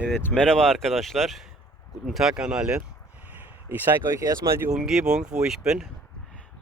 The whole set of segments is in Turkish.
Evet, merhaba arkadaşlar. Guten Tag an alle. Ich zeige euch erstmal die Umgebung, wo ich bin.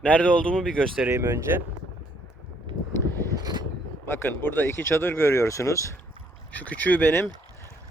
Nerede olduğumu bir göstereyim önce. Bakın burada iki çadır görüyorsunuz. Şu küçüğü benim.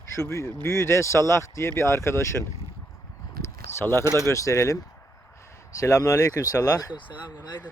Şu büyü- büyüğü de Salah diye bir arkadaşın. Salah'ı da gösterelim. Selamünaleyküm Salah. Selam günaydın.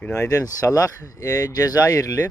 Günaydın. Salah e, Cezayirli.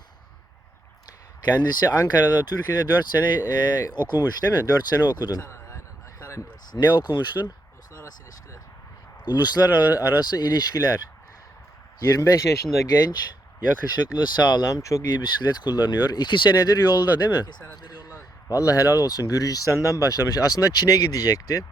Kendisi Ankara'da, Türkiye'de 4 sene e, okumuş değil mi? 4 sene okudun. Sana aynen Ankara Üniversitesi. Ne okumuştun? Uluslararası ilişkiler. Uluslararası ilişkiler. 25 yaşında genç, yakışıklı, sağlam, çok iyi bisiklet kullanıyor. 2 senedir yolda değil mi? İki senedir yollar. Vallahi helal olsun. Gürcistan'dan başlamış. Aslında Çin'e gidecekti.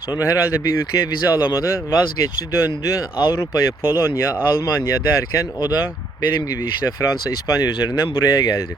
Sonra herhalde bir ülkeye vize alamadı. Vazgeçti, döndü. Avrupa'yı, Polonya, Almanya derken o da benim gibi işte Fransa, İspanya üzerinden buraya geldi.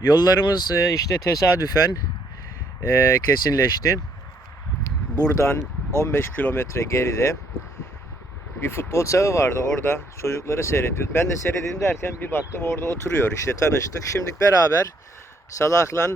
Yollarımız e, işte tesadüfen e, kesinleşti. Buradan 15 kilometre geride bir futbol sağı vardı orada çocukları seyrediyordum. Ben de seyredeyim derken bir baktım orada oturuyor işte tanıştık. Şimdi beraber Salah'la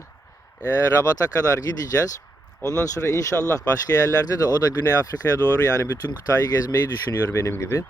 e, Rabat'a kadar gideceğiz. Ondan sonra inşallah başka yerlerde de o da Güney Afrika'ya doğru yani bütün kıtayı gezmeyi düşünüyor benim gibi.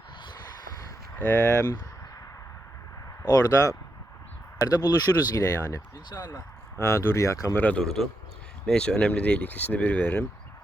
E, orada yerde buluşuruz yine yani. İnşallah. Ha dur ya kamera durdu. Neyse önemli değil ikisini bir veririm.